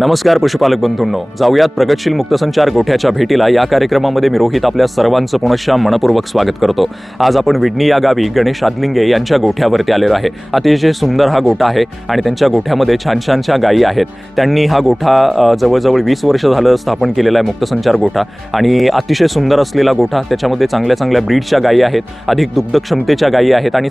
नमस्कार पशुपालक बंधूंनो. जाऊयात प्रगतशील मुक्तसंचार गोठ्याच्या भेटीला. या कार्यक्रमामध्ये मी रोहित आपल्या सर्वांचं पुनश्च मनपूर्वक स्वागत करतो. आज आपण विडणी या गावी गणेश आदलिंगे यांच्या गोठ्यावरती आलेलो आहे. अतिशय सुंदर हा गोठा आहे आणि त्यांच्या गोठ्यामध्ये छान छानशा गायी आहेत. त्यांनी हा गोठा जवळजवळ वीस वर्ष झालं स्थापन केलेला आहे मुक्तसंचार गोठा आणि अतिशय सुंदर असलेला गोठा. त्याच्यामध्ये चांगल्या चांगल्या ब्रीडच्या गायी आहेत अधिक दुग्ध क्षमतेच्या गायी आहेत आणि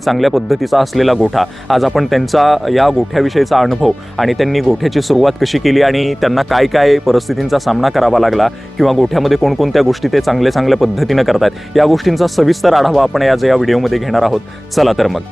चांगल्या पद्धतीचा असलेला गोठा. आज आपण त्यांचा या गोठ्याविषयीचा अनुभव आणि त्यांनी गोठ्याची सुरुवात कशी केली आणि त्यांना काय काय परिस्थितींचा सामना करावा लागला किंवा गोठ्यामध्ये कोणकोणत्या गोष्टी ते चांगल्या चांगल्या पद्धतीनं करतायत या गोष्टींचा सविस्तर आढावा आपण आज या व्हिडिओमध्ये घेणार आहोत. चला तर मग.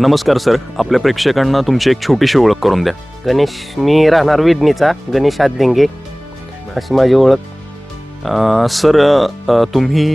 नमस्कार सर. आपल्या प्रेक्षकांना तुमची एक छोटीशी ओळख करून द्या. गणेश मी राहणार विडणीचा गणेश आदलिंगे अशी माझी ओळख. सर तुम्ही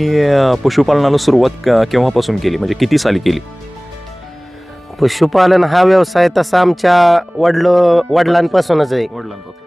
पशुपालनाला सुरुवात केव्हापासून केली? म्हणजे किती साली केली? पशुपालन हा व्यवसाय तसा आमच्या वडल वडिलांपासूनच आहे.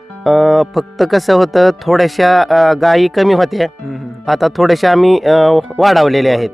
अं, फक्त कसं होतं थोड्याशा अं, गायी कमी होत्या. आता थोड्याशा आम्ही अं, वाढवलेल्या आहेत.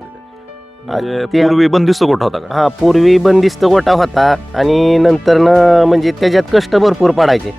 म्हणजे ते- पूर्वी बंदिस्त गोठा होता का? हा पूर्वी बंदिस्त गोटा होता आणि नंतर न म्हणजे त्याच्यात कष्ट भरपूर पडायचे.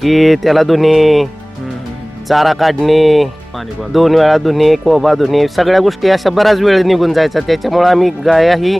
की त्याला धुणे चारा काढणे पाणी दोन वेळा धुणे कोबा धुणे सगळ्या गोष्टी अशा बराच वेळ निघून जायचा. त्याच्यामुळे आम्ही गाया ही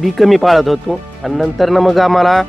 बी कमी पाळत होतो. आणि नंतर ना मग आम्हाला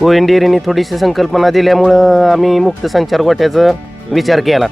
गोविंदेरीने थोडीशी संकल्पना दिल्यामुळं आम्ही मुक्त संचार गोट्याचा विचार केला.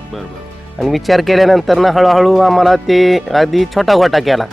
आणि विचार केल्यानंतर ना हळूहळू आम्हाला ते आधी छोटा गोटा केला.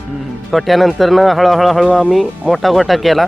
छोट्यानंतर ना हळूहळू हळू आम्ही मोठा गोटा केला.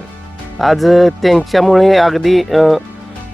आज त्यांच्यामुळे अगदी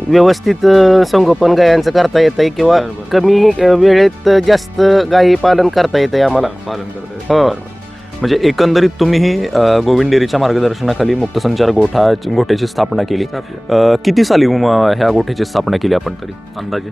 व्यवस्थित संगोपन गायांचं करता येत आहे किंवा कमी वेळेत जास्त गायी पालन करता येत आहे आम्हाला. पालन हो. बरोबर. म्हणजे एकंदरीत तुम्ही ही अ, गोविंद डेअरीच्या मार्गदर्शनाखाली मुक्तसंचार गोठा गोठ्याची स्थापना केली. अ, किती साली म, ह्या गोठ्याची स्थापना केली आपण तरी? अंदाजे?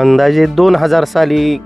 अंदाजे दोन हजार साली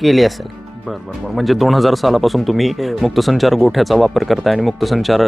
केली असेल. बरं म्हणजे दोन हजार सालापासून तुम्ही मुक्तसंचार गोठ्याचा वापर करताय आणि मुक्तसंचार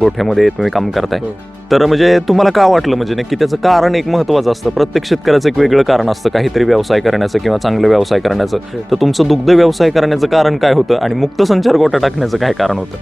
गोठ्यामध्ये तुम्ही काम करताय. हो. तर म्हणजे तुम्हाला का वाटलं म्हणजे नक्की त्याचं कारण एक महत्वाचं असतं? प्रत्येक शेतकऱ्याचं एक वेगळं कारण असतं काहीतरी व्यवसाय करण्याचं किंवा चांगलं व्यवसाय करण्याचं. हो. तर तुमचं दुग्ध व्यवसाय करण्याचं कारण काय होतं आणि मुक्तसंचार गोठा टाकण्याचं काय कारण होतं?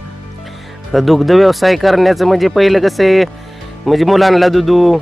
तर दुग्ध व्यवसाय करण्याचं म्हणजे पहिलं कसं आहे म्हणजे मुलांना दुधू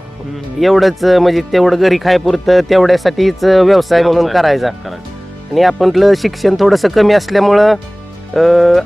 एवढंच म्हणजे तेवढं घरी खायपुरतं तेवढ्यासाठीच व्यवसाय म्हणून करायचा. आणि आपलं शिक्षण थोडंसं कमी असल्यामुळं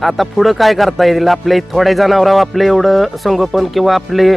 आता पुढं काय करता येईल? आपले थोड्या जनावरांवर आपलं एवढं संगोपन किंवा आपले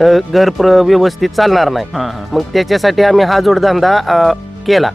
घर प्र व्यवस्थित चालणार नाही. मग त्याच्यासाठी आम्ही हा जोडधंदा केला.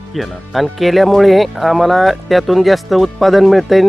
आणि केल्यामुळे आम्हाला त्यातून जास्त उत्पादन मिळतंय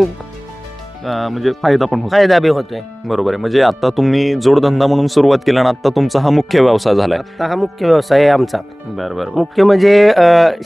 म्हणजे फायदा पण फायदा बी होतोय. बरोबर आहे. म्हणजे आता तुम्ही जोडधंदा म्हणून सुरुवात केला आणि आता तुमचा हा मुख्य व्यवसाय झालाय. आता हा मुख्य व्यवसाय आहे आमचा. बरं बरं मुख्य म्हणजे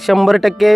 शंभर टक्के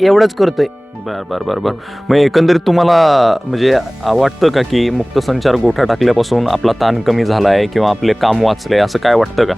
एवढंच करतोय. बर बर बर बर. मग एकंदरीत तुम्हाला म्हणजे आ- वाटतं का की मुक्त संचार गोठा टाकल्यापासून आपला ताण कमी झालाय किंवा आपले काम वाचले असं काय वाटतं का?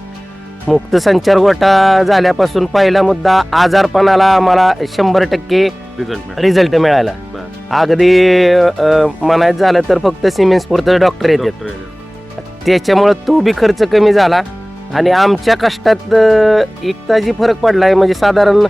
मुक्त संचार गोटा झाल्यापासून पहिला मुद्दा आजारपणाला आम्हाला शंभर टक्के रिझल्ट रिझल्ट मिळाला. अगदी अं, म्हणायचं झालं तर फक्त सिमेंट डॉक्टर येतात. त्याच्यामुळं तो बी खर्च कमी झाला. आणि आमच्या कष्टात अं, एक ताजी फरक पडलाय म्हणजे साधारण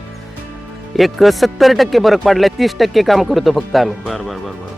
एक सत्तर टक्के फरक पडलाय तीस टक्के काम करतो फक्त आम्ही. बर बर बर बर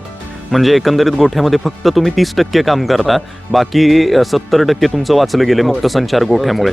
म्हणजे एकंदरीत गोठ्यामध्ये फक्त तुम्ही तीस टक्के काम करता बाकी सत्तर टक्के तुमचं वाचलं गेले हो, मुक्त संचार गोठ्यामुळे.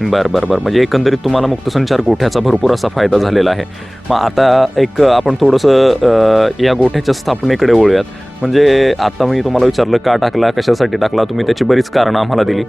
बर बर बर. म्हणजे एकंदरीत तुम्हाला मुक्तसंचार गोठ्याचा भरपूर असा फायदा झालेला आहे. मग आता एक आपण थोडंसं या गोठ्याच्या स्थापनेकडे वळूयात. म्हणजे आता मी तुम्हाला विचारलं का टाकला कशासाठी टाकला तुम्ही त्याची बरीच कारणं आम्हाला दिली.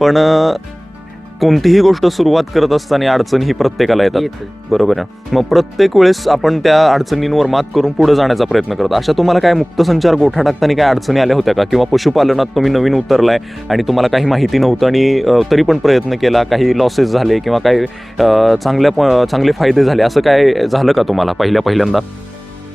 पण कोणतीही गोष्ट सुरुवात करत असताना अडचणी ही प्रत्येकाला येतात. येतं. बरोबर आहे. मग प्रत्येक वेळेस आपण त्या अडचणींवर मात करून पुढे जाण्याचा प्रयत्न करतो अशा तुम्हाला काय मुक्तसंचार गोठा टाकताना काय अडचणी आल्या होत्या का? किंवा पशुपालनात तुम्ही नवीन उतरलाय आणि तुम्हाला काही माहिती नव्हतं आणि तरी पण प्रयत्न केला काही लॉसेस झाले किंवा काही चांगल्या चांगले फायदे झाले असं काय झालं का तुम्हाला पहिल्या पहिल्यांदा?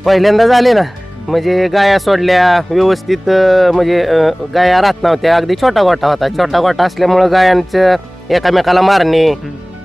पहिल्यांदा झाले ना. म्हणजे गाया सोडल्या व्यवस्थित म्हणजे गाया राहत नव्हत्या. अगदी छोटा गोठा होता. छोटा गोठा असल्यामुळं गायांचं एकामेकाला मारणे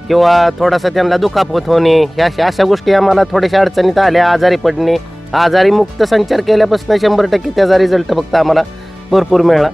किंवा थोडासा त्यांना दुखापत होणे ह्या अशा अशा गोष्टी आम्हाला थोड्याशा अडचणीत आल्या आजारी पडणे. आजारी मुक्त संचार केल्यापासून शंभर टक्के त्याचा रिझल्ट फक्त आम्हाला भरपूर मिळाला.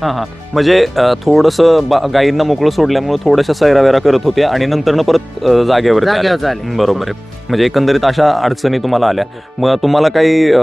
हां. हां म्हणजे थोडंसं बा- गायींना मोकळं सोडल्यामुळे थोड्याशा सैरावेरा करत होते आणि नंतर परत अ, जागेवर त्या आल्या. जागेवर झाले बरोबर आहे. म्हणजे एकंदरीत अशा अडचणी तुम्हाला आल्या. मग तुम्हाला काही अ,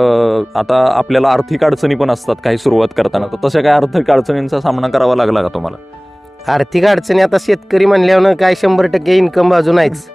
आता आपल्याला आर्थिक अडचणी पण असतात काही सुरुवात करताना. तर तशा काही आर्थिक अडचणींचा सामना करावा लागला का तुम्हाला? आर्थिक अडचणी आता शेतकरी म्हणल्यावर काय शंभर टक्के इन्कम बाजू नाहीच.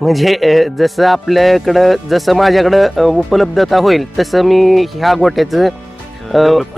म्हणजे अ, जसं आपल्याकडं जसं माझ्याकडं अ, उपलब्धता होईल तसं मी ह्या गोट्याचं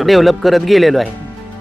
डेव्हलप करत गेलेलो आहे.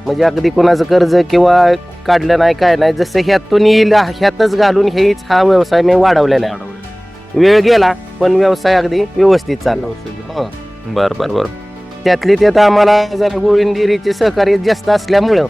म्हणजे अगदी कोणाचं कर्ज किंवा काढलं नाही काय नाही जसं ह्यातून येईल ह्यातच घालून हेच हा व्यवसाय मी वाढवलेला आहे. वेळ गेला पण व्यवसाय अगदी व्यवस्थित चालला. हं. बर बर बर. त्यातली त्यात आम्हाला जरा गोविंदिरीचे सहकार्य जास्त असल्यामुळं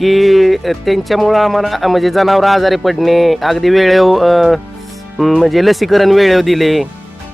की त्यांच्यामुळं आम्हाला म्हणजे जनावर आजारी पडणे अगदी वेळेव म्हणजे लसीकरण वेळेव दिले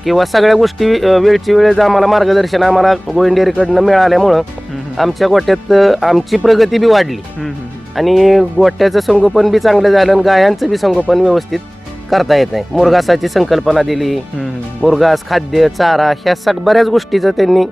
किंवा सगळ्या गोष्टी वेळची वेळेच आम्हाला मार्गदर्शन आम्हाला गोविंदेरीकडनं मिळाल्यामुळं आमच्या गोट्यात आमची प्रगती बी वाढली. आणि गोट्याचं संगोपन बी चांगलं झालं आणि गायांचं बी संगोपन व्यवस्थित करता येत आहे मुरगासाची संकल्पना दिली. मुरगास खाद्य चारा ह्या सग बऱ्याच गोष्टीचं त्यांनी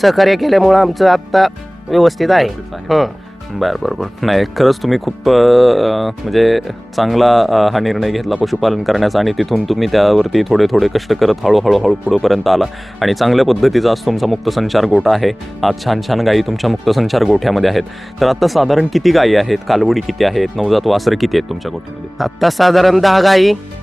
सहकार्य केल्यामुळं आमचं आत्ता व्यवस्थित आहे. हं. बरं बरं बरं. नाही खरंच तुम्ही खूप अं, म्हणजे चांगला अं, हा निर्णय घेतला पशुपालन करण्याचा आणि तिथून तुम्ही त्यावरती थोडे थोडे कष्ट करत हळूहळू हळू पुढेपर्यंत आला. आणि चांगल्या पद्धतीचा आज तुमचा मुक्तसंचार गोठा आहे. आज छान छान गायी तुमच्या मुक्तसंचार गोठ्यामध्ये आहेत. तर आता साधारण किती गायी आहेत? कालवडी किती आहेत? नवजात वासरं किती आहेत तुमच्या गोठ्यामध्ये? आत्ता साधारण दहा गायी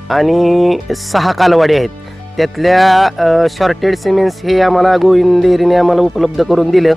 आणि सहा कालवाडी आहेत. त्यातल्या शॉर्टेड सिमेंट्स हे आम्हाला गोविंदेरीने आम्हाला उपलब्ध करून दिलं.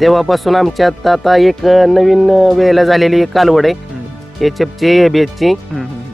तेव्हापासून आमच्यात आता एक नवीन वेळेला झालेली कालवड आहे. एच एफची एबीएचची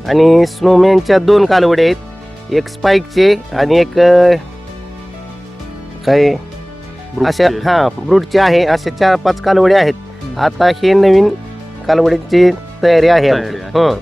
आणि स्नोमॅनच्या दोन कालवडे आहेत. एक स्पाईकचे आणि एक काय? अशा हा ब्रूटचे आहे. असे चार पाच कालवडे आहेत. आता हे नवीन कालवडीची तयारी आहे. हं.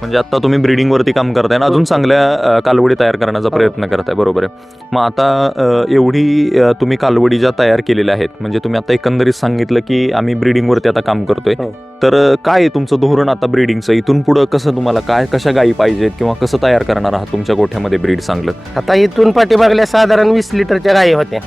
म्हणजे आता तुम्ही ब्रीडिंग वरती काम करताय ना अजून चांगल्या अं, कालवडी तयार करण्याचा हो. प्रयत्न करताय बरोबर आहे. मग आता एवढी तुम्ही कालवडी ज्या तयार केलेल्या आहेत म्हणजे तुम्ही आता एकंदरीत सांगितलं की आम्ही ब्रीडिंग वरती आता काम करतोय. हो. तर काय आहे तुमचं धोरण आता ब्रीडिंगचं इथून पुढं कसं तुम्हाला काय कशा गायी पाहिजेत किंवा कसं तयार करणार आहात तुमच्या गोठ्यामध्ये ब्रीड चांगलं आता इथून पाठीमागल्या साधारण वीस लिटरच्या गायी होत्या.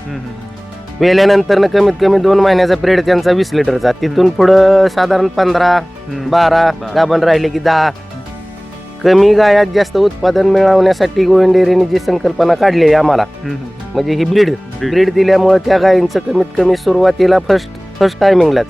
वेल्यानंतर कमीत कमी दोन महिन्याचा पिरियड त्यांचा वीस लिटरचा. तिथून पुढं साधारण पंधरा बारा बारा. गाभण राहिले की दहा. कमी गायात जास्त उत्पादन मिळवण्यासाठी गोविंद डेअरीने जी संकल्पना काढली आहे आम्हाला म्हणजे ही ब्रीड. ब्रीड. दिल्यामुळे त्या गायींचं कमीत कमी सुरुवातीला फर्स्ट फर्स्ट टायमिंगलाच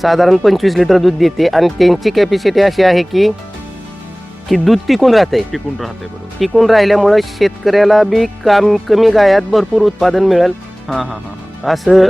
साधारण पंचवीस लिटर दूध देते आणि त्यांची कॅपॅसिटी अशी आहे की की दूध टिकून राहते टिकून राहते बरोबर. टिकून राहिल्यामुळे शेतकऱ्याला बी काम कमी गायात भरपूर उत्पादन मिळेल. असं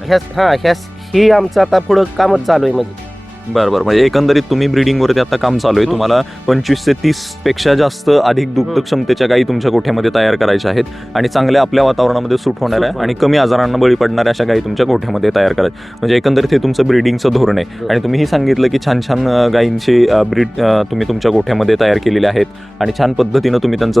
हा ह्या ही आमचं आता पुढं कामच चालू आहे म्हणजे. बरं बरं. म्हणजे एकंदरीत तुम्ही ब्रीडिंग वरती आता काम चालू आहे. हो. तुम्हाला पंचवीस ते तीसपेक्षा जास्त अधिक दुग्ध हो. क्षमतेच्या गायी तुमच्या गोठ्यामध्ये तयार करायच्या आहेत आणि चांगल्या आपल्या वातावरणामध्ये सूट होणाऱ्या सूट आणि कमी आजारांना बळी पडणाऱ्या अशा गायी तुमच्या गोठ्यामध्ये तयार करायच्या म्हणजे एकंदरीत हे तुमचं ब्रीडिंगचं धोरण आहे. हो. आणि तुम्ही ही सांगितलं की छान छान गायींची ब्रीड तुम्ही तुमच्या गोठ्यामध्ये तयार केलेले आहेत आणि छान पद्धतीनं तुम्ही त्यांचं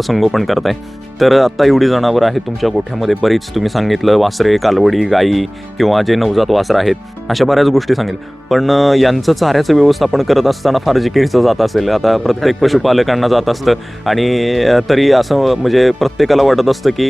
संगोपन करताय. तर आता एवढी जनावरं आहेत तुमच्या गोठ्यामध्ये. बरीच तुम्ही सांगितलं वासरे कालवडी गायी किंवा जे नवजात वासरं आहेत. अशा बऱ्याच गोष्टी सांगितल्या. पण अं, यांचं चाऱ्याचं व्यवस्थापन करत असताना फार जिकिरीचं जात असेल. आता प्रत्येक पशुपालकांना जात असतं. आणि तरी असं म्हणजे प्रत्येकाला वाटत असतं की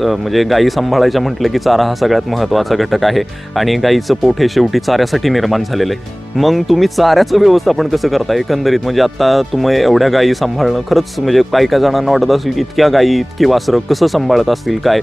म्हणजे गायी सांभाळायच्या म्हटलं की चारा हा सगळ्यात महत्त्वाचा घटक आहे. आणि गायीचं पोट हे शेवटी चाऱ्यासाठी निर्माण झालेलं आहे. मग तुम्ही चाऱ्याचं व्यवस्थापन कसं करता? एकंदरीत म्हणजे आता तुम्ही एवढ्या गायी सांभाळणं खरंच म्हणजे काही काही जणांना वाटत असेल की इतक्या गायी इतकी वासरं कसं सांभाळत असतील काय?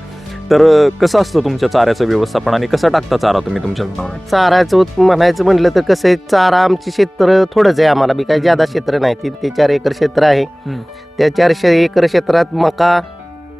तर कसं असतं तुमच्या चाऱ्याचं व्यवस्थापन आणि कसं टाकता चारा तुम्ही तुमच्या जनावरांना? चाराचं उत- म्हणायचं म्हटलं तर कसं आहे चारा आमची क्षेत्र थोडंच आहे आम्हाला बी काही ज्यादा क्षेत्र नाही तीन ते चार एकर क्षेत्र आहे हम्म. त्या चारशे एकर क्षेत्रात मका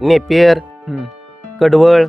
नेपियर हम्म. कडवळ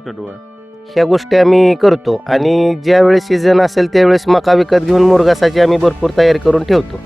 ह्या गोष्टी आम्ही करतो. आणि ज्या वेळेस सीझन असेल त्यावेळेस मका विकत घेऊन मुरगासाची आम्ही भरपूर तयारी करून ठेवतो.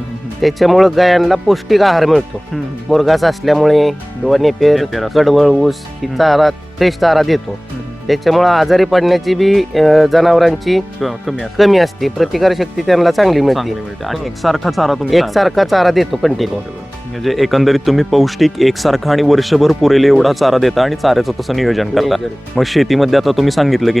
त्याच्यामुळं गायांना पौष्टिक आहार मिळतो. मुरगास असल्यामुळे किंवा नेपेर. कडवळ ऊस ही. चारा फ्रेश चारा देतो. त्याच्यामुळं आजारी पडण्याची बी अं, जनावरांची कमी असतं. कमी असते. प्रतिकार शक्ती त्यांना चांगली मिळते. चांगली मिळते. आणि एकसारखा चारा तुम्ही एकसारखा चारा देतो कंटिन्यू म्हणजे एकंदरीत तुम्ही पौष्टिक एकसारखा आणि वर्षभर पुरेल एवढा चारा देता आणि चाऱ्याचं तसं नियोजन करता. मग शेतीमध्ये आता तुम्ही सांगितलं की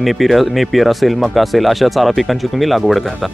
नेपियर नेपियर असेल मका असेल अशा चारा पिकांची तुम्ही लागवड करता.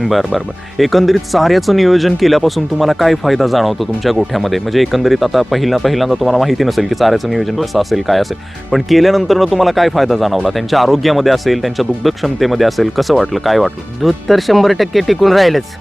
बरं बरं बरं. एकंदरीत चाऱ्याचं नियोजन केल्यापासून तुम्हाला काय फायदा जाणवतो तुमच्या गोठ्यामध्ये? म्हणजे एकंदरीत आता पहिला पहिल्यांदा तुम्हाला माहिती नसेल की चाऱ्याचं नियोजन कसं असेल काय असेल. पण केल्यानंतर तुम्हाला काय फायदा जाणवला? त्यांच्या आरोग्यामध्ये असेल त्यांच्या दुग्ध क्षमतेमध्ये असेल कसं वाटलं काय वाटलं? दूध तर शंभर टक्के टिकून राहिलंच.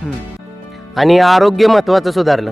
आणि आरोग्य महत्वाचं सुधारलं.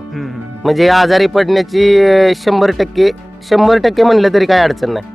म्हणजे आजारी पडण्याची शंभर टक्के शंभर टक्के म्हणलं तरी काय अडचण नाही.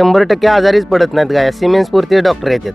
शंभर टक्के आजारीच पडत नाहीत गाया. सिमेंट स्फूर्ती डॉक्टर येतात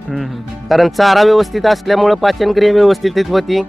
कारण चारा व्यवस्थित असल्यामुळे पाचनक्रिया व्यवस्थित होती.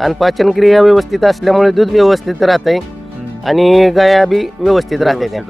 आणि पाचनक्रिया व्यवस्थित असल्यामुळे दूध व्यवस्थित राहतंय. आणि गाया बी व्यवस्थित राहते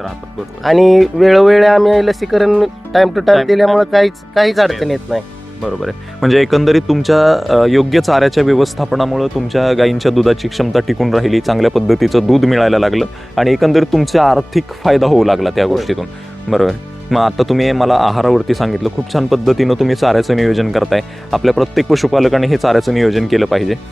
आणि वेळोवेळी आम्ही लसीकरण टाइम टू टाइम दिल्यामुळे काहीच काहीच अडचण येत नाही. बरोबर आहे. म्हणजे एकंदरीत तुमच्या योग्य चाऱ्याच्या व्यवस्थापनामुळे तुमच्या गायींच्या दुधाची क्षमता टिकून राहिली चांगल्या पद्धतीचं दूध मिळायला लागलं आणि एकंदरीत तुमचा आर्थिक फायदा होऊ लागला त्या. गोष्टीतून. बरोबर. मग आता तुम्ही मला आहारावरती सांगितलं. खूप छान पद्धतीनं तुम्ही चाऱ्याचं नियोजन करताय. आपल्या प्रत्येक पशुपालकाने हे चाऱ्याचं नियोजन केलं पाहिजे.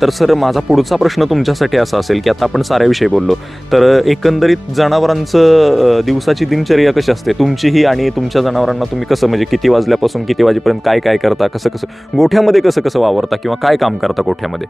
तर सर माझा पुढचा प्रश्न तुमच्यासाठी असा असेल की आता आपण चाऱ्याविषयी बोललो. तर एकंदरीत जनावरांचं दिवसाची दिनचर्या कशी असते? तुमचीही आणि तुमच्या जनावरांना तुम्ही कसं म्हणजे किती वाजल्यापासून किती वाजेपर्यंत काय काय करता? कसं कसं गोठ्यामध्ये कसं कसं वावरता किंवा काय काम करता गोठ्यामध्ये?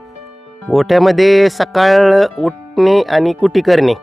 गोठ्यामध्ये सकाळ उठणे आणि कुटी करणे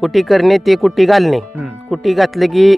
कुटी करणे ते कुटी घालणे. कुटी घातलं की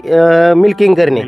मिल्किंग करणे.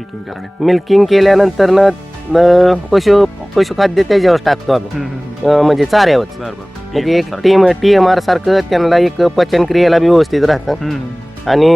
मिल्किंग केल्यानंतर न न पशु पशुखाद्य त्याच्यावर टाकतो आम्ही. अं, म्हणजे चाऱ्यावर. म्हणजे एक टीम टी एम आर सारखं त्यांना एक पचन क्रियेला बी व्यवस्थित राहतं. आणि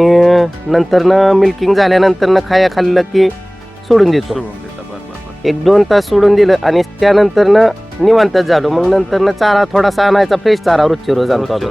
नंतर न मिल्किंग झाल्यानंतर न खाया खाल्लं की सोडून देतो. एक दोन तास सोडून दिलं आणि त्यानंतर न निवांतच झालो. मग नंतर न चारा थोडासा आणायचा फ्रेश चारा रोजची रोज आणतो आम्ही.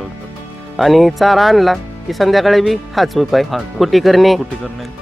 आणि चारा आणला की संध्याकाळी बी हाच उपाय. कुटी करणे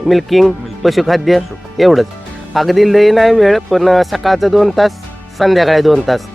मिल्किंग पशुखाद्य एवढंच. अगदी लय नाही वेळ पण सकाळचं दोन तास संध्याकाळी दोन तास.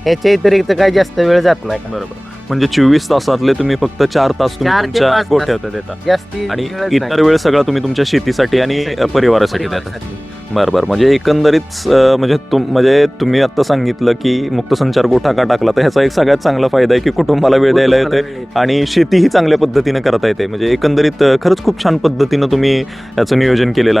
ह्याच्या व्यतिरिक्त काही जास्त वेळ जात नाही बरोबर. म्हणजे चोवीस तासातले तुम्ही फक्त चार तास तुम्ही चार ते तुमच्या पाच तास. गोठ्यात देता. जास्ती आणि वेळच इतर. वेळ सगळा तुम्ही तुमच्या शेतीसाठी आणि परिवारासाठी देता. परिवारासाठी. बरं बरं. म्हणजे एकंदरीत म्हणजे तुम म्हणजे तुम्ही आता सांगितलं की मुक्तसंचार गोठा का टाकला तर ह्याचा एक सगळ्यात चांगला फायदा आहे की कुटुंबाला वेळ द्यायला येते. आणि शेतीही चांगल्या पद्धतीनं करता येते. म्हणजे एकंदरीत खरंच खूप छान पद्धतीनं तुम्ही याचं नियोजन केलेलं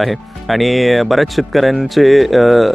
आहे. आणि बऱ्याच शेतकऱ्यांचे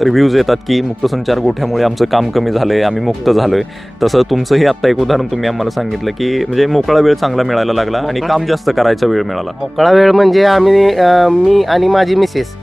रिव्ह्यूज येतात की मुक्तसंचार गोठ्यामुळे आमचं काम कमी झालंय आम्ही मुक्त झालोय. तसं तुमचंही आत्ता एक उदाहरण तुम्ही आम्हाला सांगितलं की म्हणजे मोकळा वेळ चांगला मिळायला लागला आणि काम जास्त करायचा वेळ मिळाला. मोकळा वेळ म्हणजे आम्ही मी आणि माझी मिसेस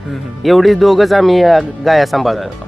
एवढी दोघच आम्ही गाया सांभाळतो.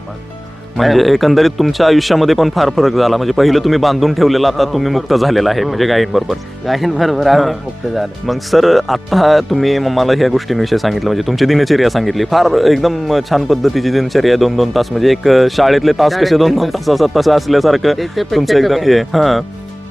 म्हणजे एकंदरीत तुमच्या आयुष्यामध्ये पण फार फरक झाला. म्हणजे पहिलं तुम्ही बांधून ठेवलेलं आता तुम्ही मुक्त झालेला आहे म्हणजे गायींबरोबर. गायींबरोबर आम्ही. मुक्त झालो. मग सर आता तुम्ही मला ह्या गोष्टींविषयी सांगितलं म्हणजे तुमची दिनचर्या सांगितली. फार एकदम छान पद्धतीची दिनचर्या दोन दोन तास म्हणजे एक शाळेतले तास कसे दोन दोन तास. तास असतात तसं असल्यासारखं तुमचं एकदम हे हां.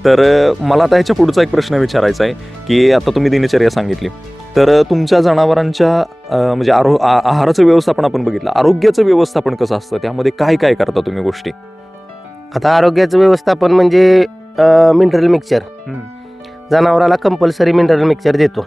तर मला आता ह्याच्या पुढचा एक प्रश्न विचारायचा आहे की आता तुम्ही दिनचर्या सांगितली. तर तुमच्या जनावरांच्या म्हणजे आरो आहाराचं व्यवस्थापन आपण बघितलं. आरोग्याचं व्यवस्थापन कसं असतं? त्यामध्ये काय काय करता तुम्ही गोष्टी? आता आरोग्याचं व्यवस्थापन म्हणजे मिनरल मिक्सचर जनावराला कंपल्सरी मिनरल मिक्सचर देतो.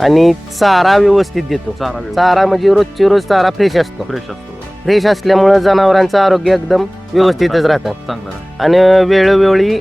आणि चारा व्यवस्थित देतो. चारा म्हणजे रोजची रोज चारा फ्रेश असतो. फ्रेश असतो फ्रेश असल्यामुळे जनावरांचं आरोग्य एकदम व्यवस्थितच राहतं. आणि वेळोवेळी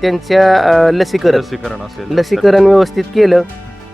त्यांच्या लसीकरण. लसीकरण असेल. लसीकरण व्यवस्थित केलं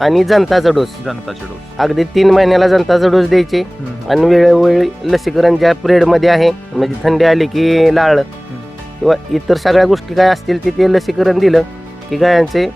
आणि जनताचा डोस. जनताचे डोस. अगदी तीन महिन्याला जनताचा डोस द्यायचे. आणि वेळोवेळी लसीकरण ज्या पिरियडमध्ये आहे म्हणजे थंडी आली की लाळ किंवा इतर सगळ्या गोष्टी काय असतील ते ते लसीकरण दिलं की गायांचे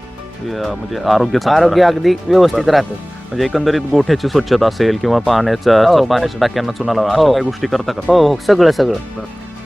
म्हणजे आरोग्य चांगलं आरोग्य राहतं. अगदी व्यवस्थित बरोबर. राहतं. म्हणजे एकंदरीत गोठ्याची स्वच्छता असेल किंवा पाण्याच्या हो, पाण्याच्या टाक्यांना चुना अशा हो. काही गोष्टी करता का? हो हो. सगळं सगळं.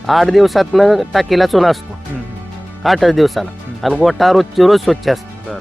आठ दिवसातनं टाकीला चुना असतो. आठच दिवसाला. आणि गोठा रोजची रोज स्वच्छ असतो.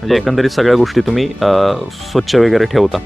म्हणजे हो. एकंदरीत सगळ्या गोष्टी तुम्ही स्वच्छ वगैरे ठेवता.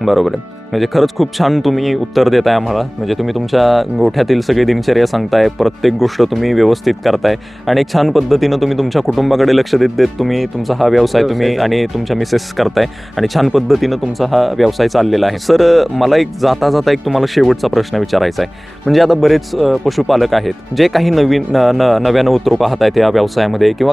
बरोबर आहे. म्हणजे खरंच खूप छान तुम्ही उत्तर देताय आम्हाला. म्हणजे तुम्ही तुमच्या गोठ्यातील सगळी दिनचर्या सांगताय प्रत्येक गोष्ट तुम्ही व्यवस्थित करताय आणि एक छान पद्धतीनं तुम्ही तुमच्या कुटुंबाकडे लक्ष देत देत तुम्ही तुमचा हा व्यवसाय तुम्ही आणि तुमच्या मिसेस करताय आणि छान पद्धतीनं तुमचा हा व्यवसाय चाललेला आहे. सर मला एक जाता जाता एक तुम्हाला शेवटचा प्रश्न विचारायचा आहे. म्हणजे आता बरेच पशुपालक आहेत. जे काही नवीन नव्यानं उतरू पाहत आहेत या व्यवसायामध्ये किंवा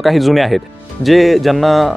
काही जुने आहेत. जे ज्यांना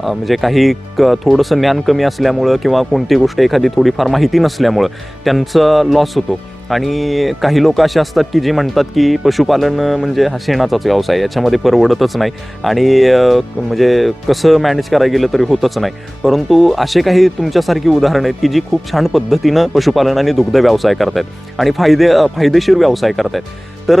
म्हणजे काही क- थोडंसं ज्ञान कमी असल्यामुळं किंवा कोणती गोष्ट एखादी थोडीफार माहिती नसल्यामुळं त्यांचा लॉस होतो. आणि काही लोक असे असतात की जे म्हणतात की पशुपालन म्हणजे हा शेणाचाच व्यवसाय याच्यामध्ये परवडतच नाही. आणि म्हणजे कसं मॅनेज करायला गेलं तरी होतच नाही. परंतु असे काही तुमच्यासारखी उदाहरणं आहेत की जी खूप छान पद्धतीनं पशुपालन आणि दुग्ध व्यवसाय करतायत. आणि फायदे फायदेशीर व्यवसाय करतायत. तर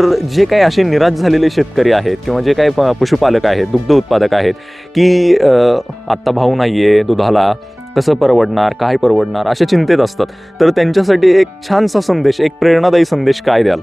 जे काही असे निराश झालेले शेतकरी आहेत किंवा जे काही पशुपालक आहेत दुग्ध उत्पादक आहेत की आत्ता भाव नाही आहे दुधाला कसं परवडणार काय परवडणार अशा चिंतेत असतात. तर त्यांच्यासाठी एक छानसा संदेश एक प्रेरणादायी संदेश काय द्याल?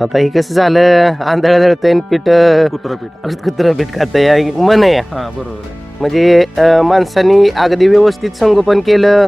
आता हे कसं झालं आंधळ दळतंय पीठ कुत्रपीठ कुत्र पीठ. खात मन आहे. हा बरोबर म्हणजे माणसानी अगदी व्यवस्थित संगोपन केलं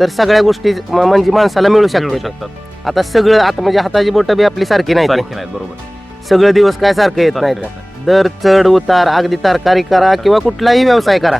तर सगळ्या गोष्टी म्हणजे माणसाला मिळू शकतात. आता सगळं आता म्हणजे हाताची बोटं बी आपली सारखी नाही सारखी नाहीत बरोबर. सगळे दिवस काय सारखं येत नाही दर चढ उतार अगदी तरकारी करा किंवा कुठलाही व्यवसाय करा.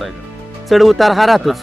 चढ उतार हा राहतोच.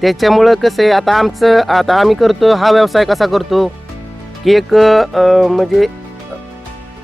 त्याच्यामुळं कसं आहे आता आमचं आता आम्ही करतो हा व्यवसाय कसा करतो? की एक अं, म्हणजे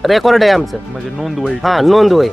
रेकॉर्ड आहे आमचं. म्हणजे नोंद वही. हा नोंद होय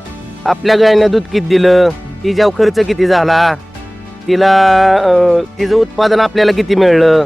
आपल्या गायनं दूध किती दिलं तिच्यावर खर्च किती झाला तिला अं, तिचं उत्पादन आपल्याला किती मिळलं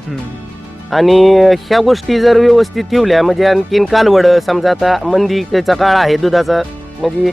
आणि ह्या गोष्टी जर व्यवस्थित ठेवल्या म्हणजे आणखीन कालवड समजा आता मंदीचा काळ आहे दुधाचा म्हणजे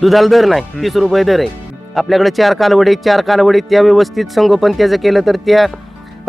दुधाला दर नाही. तीस रुपये दर आहे. आपल्याकडे चार कालवडी चार कालवडी त्या व्यवस्थित संगोपन त्याचं केलं तर त्या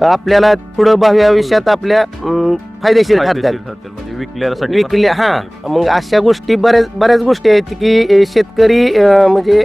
आपल्याला पुढं भावी आयुष्यात आपल्या फायदेशीर ठरतात. म्हणजे विकल्या हा. मग अशा गोष्टी बऱ्याच बऱ्याच गोष्टी आहेत की शेतकरी म्हणजे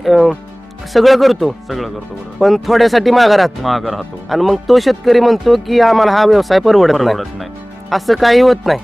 सगळं करतो. सगळं करतो बरोबर. पण थोड्यासाठी मागा राहतो. महाग राहतो. आणि मग तो शेतकरी म्हणतो की आम्हाला हा व्यवसाय परवडत नाही. परवडत नाही. असं काही होत नाही.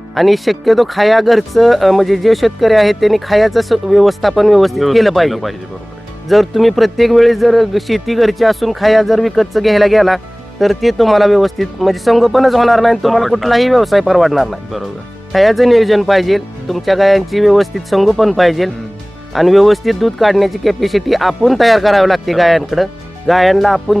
आणि शक्यतो खाया घरचं अं, म्हणजे जे शेतकरी आहेत त्यांनी खायाचं स- व्यवस्थापन व्यवस्थित केलं पाहिजे. पाहिजे बरोबर आहे. जर तुम्ही प्रत्येक वेळेस जर ग- शेती घरची असून खाया जर विकतचं घ्यायला गेला तर ते तुम्हाला व्यवस्थित म्हणजे संगोपनच होणार नाही तुम्हाला परवडणार कुठलाही व्यवसाय परवडणार नाही. बरोबर. खायाचं नियोजन पाहिजे तुमच्या गायांची व्यवस्थित संगोपन पाहिजे. हम्म. आणि व्यवस्थित दूध काढण्याची कॅपॅसिटी आपण तयार करावी लागते गायांकडं. गायांना आपण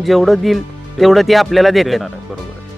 जेवढं देईल तेवढं ते आपल्याला देतात.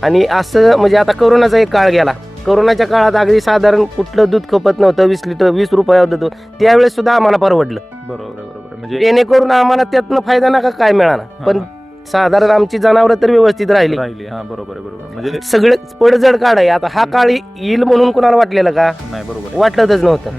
आणि असं म्हणजे आता करोनाचा एक काळ गेला. करोनाच्या काळात अगदी साधारण कुठलं दूध खपत नव्हतं वीस लिटर वीस रुपयावर दूध. त्यावेळेस सुद्धा आम्हाला परवडलं. बरोबर. म्हणजे जेणेकरून आम्हाला त्यातनं फायदा नका काय मिळाला. पण साधारण आमची जनावरं तर व्यवस्थित राहिली. बरोबर बरोबर म्हणजे सगळे पडजड काढ. आहे आता हा काळ येईल म्हणून कुणाला वाटलेलं का? नाही बरोबर. वाटतच नव्हतं.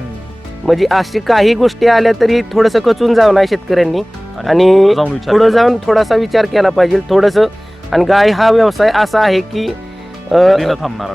म्हणजे अशी काही गोष्टी आल्या तरी थोडस कचून जाऊ नाही शेतकऱ्यांनी आणि पुढे. जाऊन थोडासा विचार केला पाहिजे थोडस आणि गाय हा व्यवसाय असा आहे की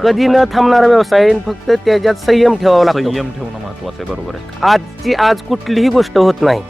कधी न थांबणार व्यवसाय. फक्त त्याच्यात संयम ठेवावा लागतो संयम ठेवणं महत्वाचं आहे बरोबर आहे आजची आज कुठलीही गोष्ट होत नाही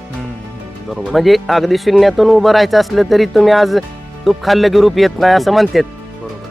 बरोबर. म्हणजे अगदी शून्यातून उभं राहायचं असलं तरी तुम्ही आज तूप खाल्लं की रूप येत नाही असं. म्हणतात.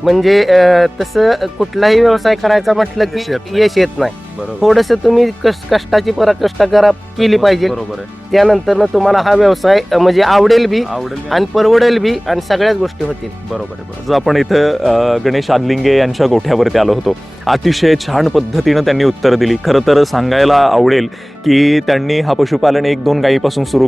म्हणजे तसं कुठलाही व्यवसाय करायचा म्हटलं की. यश येत नाही बरोबर. थोडस तुम्ही कष्ट- कष्टाची पराकष्ट करा केली पाहिजे. बरोबर आहे. त्यानंतर तुम्हाला हा व्यवसाय अं, म्हणजे आवडेल बी आवडेल आणि परवडेल बी आणि सगळ्याच गोष्टी होतील. बरोबर आहे बरोबर. आज आपण इथं अ, गणेश आदलिंगे यांच्या गोठ्यावरती आलो होतो अतिशय छान पद्धतीनं त्यांनी उत्तर दिली. खरं तर सांगायला आवडेल की त्यांनी हा पशुपालन एक दोन गायीपासून सुरू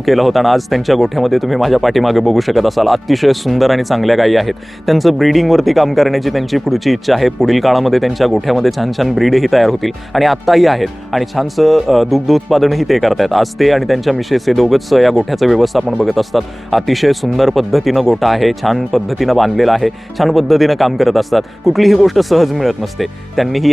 केला होता आणि आज त्यांच्या गोठ्यामध्ये तुम्ही माझ्या पाठीमागे बघू शकत असाल. अतिशय सुंदर आणि चांगल्या गायी आहेत. त्यांचं ब्रीडिंगवरती काम करण्याची त्यांची पुढची इच्छा आहे. पुढील काळामध्ये त्यांच्या गोठ्यामध्ये छान छान ब्रीडही तयार होतील. आणि आत्ताही आहेत आणि छानसं दुग्ध उत्पादनही ते करतायत. आज ते आणि त्यांच्या मिसेस हे दोघंच या गोठ्याचं व्यवस्थापन बघत असतात. अतिशय सुंदर पद्धतीनं गोठा आहे छान पद्धतीनं बांधलेला आहे छान पद्धतीनं काम करत असतात. कुठलीही गोष्ट सहज मिळत नसते. त्यांनीही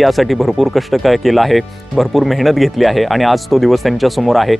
यासाठी भरपूर कष्ट काय केलं आहे भरपूर मेहनत घेतली आहे आणि आज तो दिवस त्यांच्यासमोर आहे.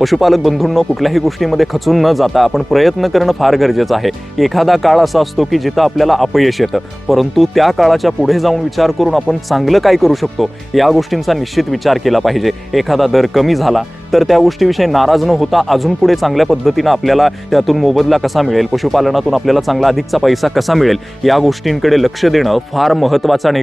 पशुपालक बंधूंनो कुठल्याही गोष्टीमध्ये खचून न जाता आपण प्रयत्न करणं फार गरजेचं आहे. एखादा काळ असा असतो की जिथं आपल्याला अपयश येतं परंतु त्या काळाच्या पुढे जाऊन विचार करून आपण चांगलं काय करू शकतो या गोष्टींचा निश्चित विचार केला पाहिजे. एखादा दर कमी झाला तर त्या गोष्टीविषयी नाराज न होता अजून पुढे चांगल्या पद्धतीनं आपल्याला त्यातून मोबदला कसा मिळेल पशुपालनातून आपल्याला चांगला अधिकचा पैसा कसा मिळेल या गोष्टींकडे लक्ष देणं फार महत्त्वाचं आणि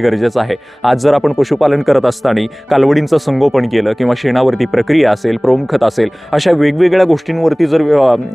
गरजेचं आहे. आज जर आपण पशुपालन करत असताना कालवडींचं संगोपन केलं किंवा शेणावरती प्रक्रिया असेल प्रोमखत असेल अशा वेगवेगळ्या गोष्टींवरती जर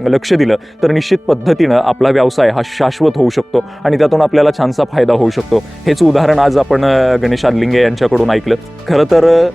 लक्ष दिलं तर निश्चित पद्धतीनं आपला व्यवसाय हा शाश्वत होऊ शकतो आणि त्यातून आपल्याला छानसा फायदा होऊ शकतो. हेच उदाहरण आज आपण गणेश आदलिंगे यांच्याकडून ऐकलं. खरं तर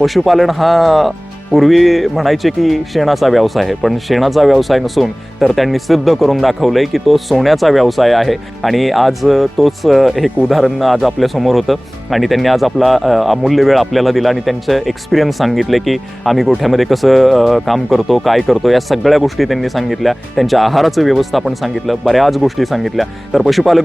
पशुपालन हा पूर्वी म्हणायचे की शेणाचा व्यवसाय आहे पण शेणाचा व्यवसाय नसून तर त्यांनी सिद्ध करून दाखवलंय की तो सोन्याचा व्यवसाय आहे. आणि आज तोच एक उदाहरण आज आपल्यासमोर होतं. आणि त्यांनी आज आपला अमूल्य वेळ आपल्याला दिला आणि त्यांचं एक्सपिरियन्स सांगितले की आम्ही गोठ्यामध्ये कसं काम करतो काय करतो या सगळ्या गोष्टी त्यांनी सांगितल्या. त्यांच्या आहाराचं व्यवस्थापन सांगितलं बऱ्याच गोष्टी सांगितल्या. तर पशुपालक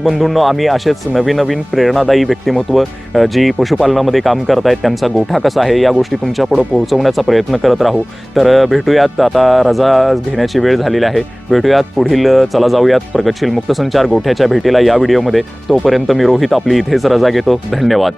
बंधूंनो आम्ही असेच नवीन नवीन प्रेरणादायी व्यक्तिमत्व जी पशुपालनामध्ये काम करतायत त्यांचा गोठा कसा आहे या गोष्टी तुमच्यापुढं पोहोचवण्याचा प्रयत्न करत राहू. तर भेटूयात आता रजा घेण्याची वेळ झालेली आहे. भेटूयात पुढील चला जाऊयात प्रगतशील मुक्तसंचार गोठ्याच्या भेटीला या व्हिडिओमध्ये. तोपर्यंत मी रोहित आपली इथेच रजा घेतो. धन्यवाद.